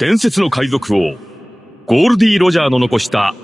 伝説の海賊王、ゴールディ・ロジャーの残した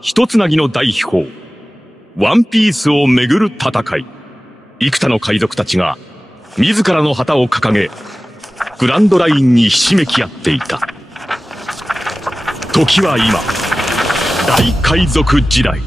一つなぎの大秘宝、ワンピースをめぐる戦い。幾多の海賊たちが、自らの旗を掲げ、グランドラインにひしめき合っていた。時は今、大海賊時代。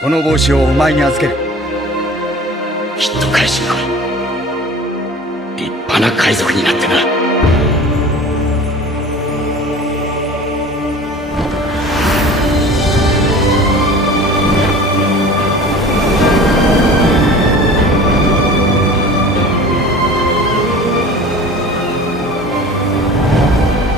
この帽子をお前に預ける。きっと返しに来い立派な海賊になってな。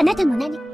あなたも何？